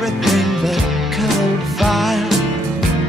everything but colored fire.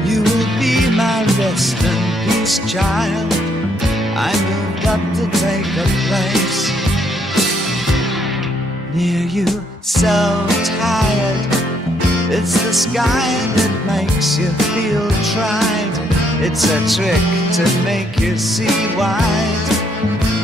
You will be my rest and peace, child. I moved up to take a place near you. So tired, it's the sky that makes you feel tried. It's a trick to make you see wide.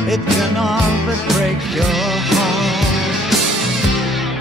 It can all but break your heart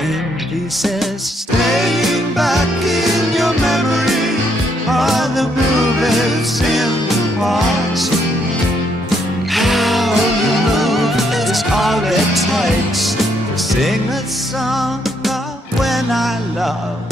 in said. Is all it takes to sing a song of when I love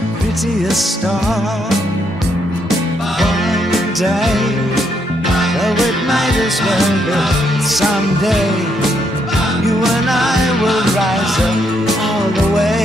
the prettiest star one day. Though it might as well be someday. You and I will rise up all the way,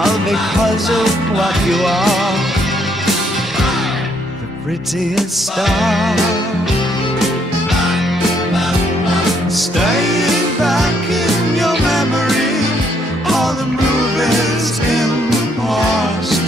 all because of what you are. The prettiest star. Staying back in your memory, all the movies in the past.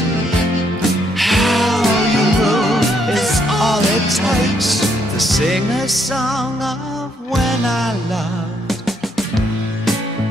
How you move is all it takes to sing a song of when I loved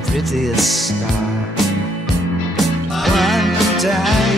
prettiest star. One day,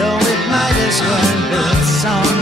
though it might as well be someday,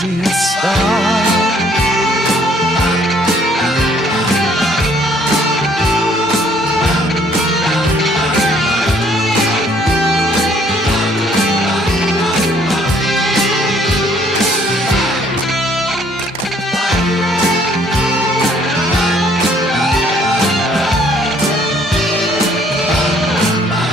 guiding star.